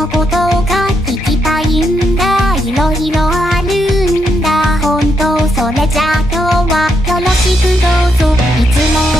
のことが聞きたいんだ。いろいろあるんだ。本当それじゃ今日はよろしくどうぞ。いつも